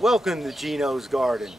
Welcome to Gino's Garden.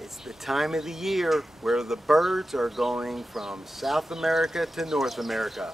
It's the time of the year where the birds are going from South America to North America.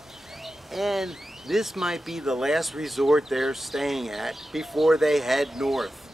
And this might be the last resort they're staying at before they head north.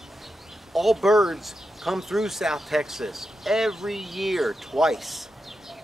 All birds come through South Texas every year, twice.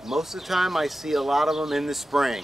Most of the time I see a lot of them in the spring.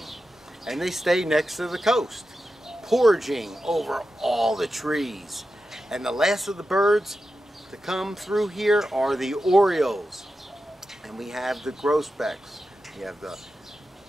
And they stay next to the coast, porging over all the trees. And the last of the birds to come through here are the orioles. And we have the grosbeaks. We have the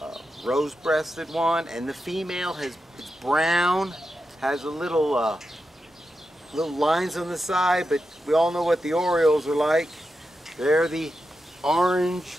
uh, rose-breasted one, and the female has it's brown, has a little uh, little lines on the side, but we all know what the orioles are like. They're the orange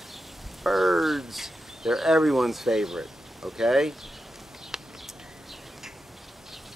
birds. They're everyone's favorite, okay?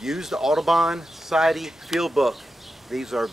Use the Audubon Society Field Book. These are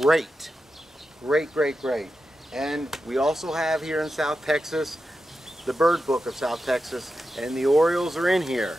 great, great, great, great. And we also have here in South Texas the Bird Book of South Texas, and the Orioles are in here.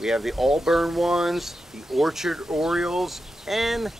We have the Auburn ones, the Orchard Orioles, and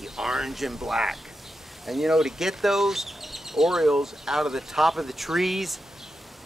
the orange and black. And you know, to get those Orioles out of the top of the trees,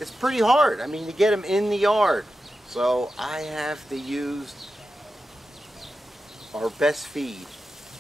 it's pretty hard. I mean, to get them in the yard. So I have to use our best feed,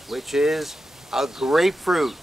which is a grapefruit.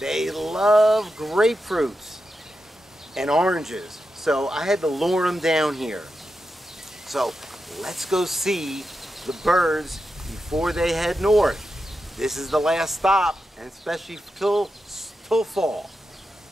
They love grapefruits and oranges. So I had to lure them down here. So let's go see the birds before they head north. This is the last stop, and especially till, till fall.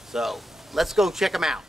So let's go check them out.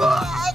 啊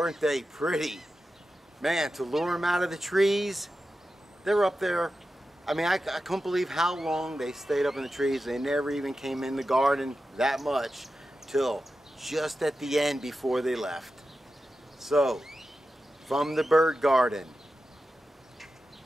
weren't they pretty? Man, to lure them out of the trees, they're up there. I mean, I, I couldn't believe how long they stayed up in the trees. They never even came in the garden that much till just at the end before they left. So, from the bird garden,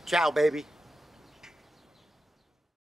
ciao, baby.